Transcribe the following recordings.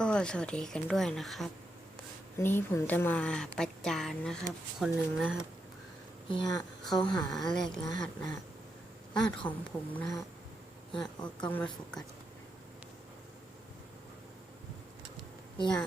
ก็สวัสดีกันด้วยนะครับ วันนี้ผมจะมาประจานนะครับ คนหนึ่งนะครับ นี่ฮะเขาหาเลขรหัสนะฮะรหัสของผมนะฮะเนี่ยเอกล้องมาโฟกัสนี่ฮะ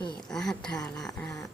นี่รหัสทาระนะฮะ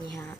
นี่ฮะ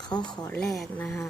เขาขอแลกนะฮะ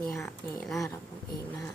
นี่ฮะนี่รหัสของผมเองนะฮะ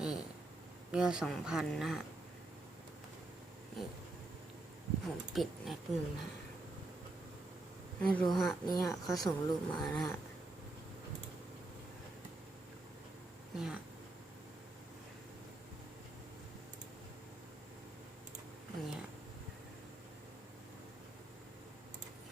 นี่เบี้ยสองพันนะฮะนี่ผมปิดแอปหนึ่งนะฮะไม่รู้ฮะนี่ฮะเขาส่งรูปมานะฮะนี่ฮะนี่ฮะ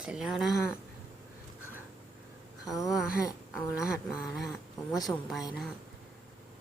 เสร็จแล้วนะฮะเขาก็ให้เอารหัสมานะฮะ ผมก็ส่งไปนะฮะ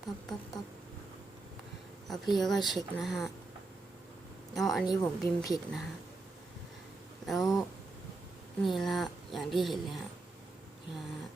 ปั๊บปั๊บปั๊บ แล้วพี่ก็เช็คนะฮะแล้วอันนี้ผมพิมพ์ผิดนะฮะแล้วนี่ละอย่างที่เห็นเลยฮะนี่ฮะ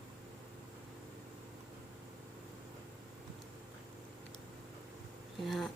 นะฮะ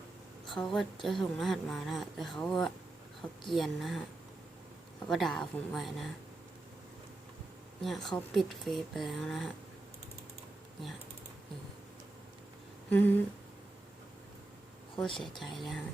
เขาก็จะส่งรหัสมานะฮะแต่เขาก็เขาเกียนนะฮะแล้วก็ด่าผมไว้นะ เนี่ยเขาปิดเฟซไปแล้วนะฮะเนี่ยอืม โคตรเสียใจเลยฮะ